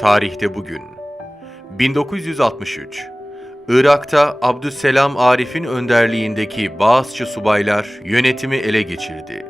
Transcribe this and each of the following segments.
Tarihte bugün. 1963. Irak'ta Abdüsselam Arif'in önderliğindeki Bağızçı subaylar yönetimi ele geçirdi.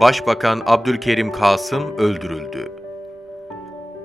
Başbakan Abdülkerim Kasım öldürüldü.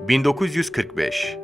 1945.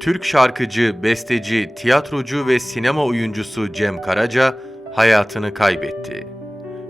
Türk şarkıcı, besteci, tiyatrocu ve sinema oyuncusu Cem Karaca hayatını kaybetti.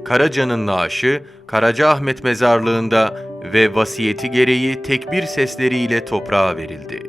Karaca'nın naaşı Karacaahmet mezarlığında ve vasiyeti gereği tekbir sesleriyle toprağa verildi.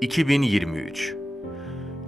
2023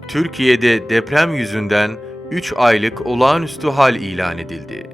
Türkiye'de deprem yüzünden 3 aylık olağanüstü hal ilan edildi.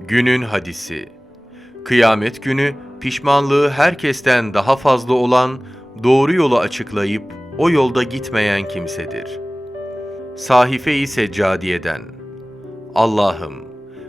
Günün hadisi Kıyamet günü pişmanlığı herkesten daha fazla olan, doğru yolu açıklayıp o yolda gitmeyen kimsedir. Sahife-i Seccadiye'den Allah'ım,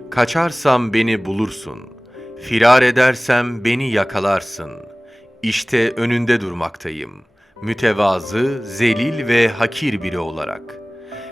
kaçarsam beni bulursun, firar edersem beni yakalarsın. İşte önünde durmaktayım, mütevazı, zelil ve hakir biri olarak.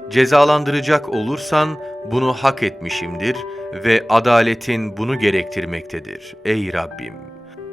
Cezalandıracak olursan bunu hak etmişimdir ve adaletin bunu gerektirmektedir ey Rabbim.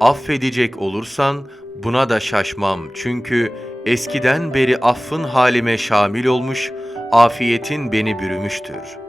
Affedecek olursan buna da şaşmam çünkü eskiden beri affın halime şamil olmuş, afiyetin beni bürümüştür.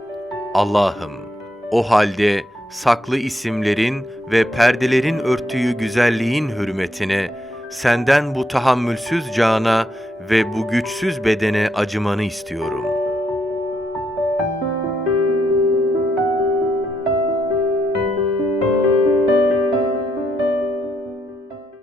Allah'ım, o halde saklı isimlerin ve perdelerin örttüğü güzelliğin hürmetine senden bu tahammülsüz cana ve bu güçsüz bedene acımanı istiyorum.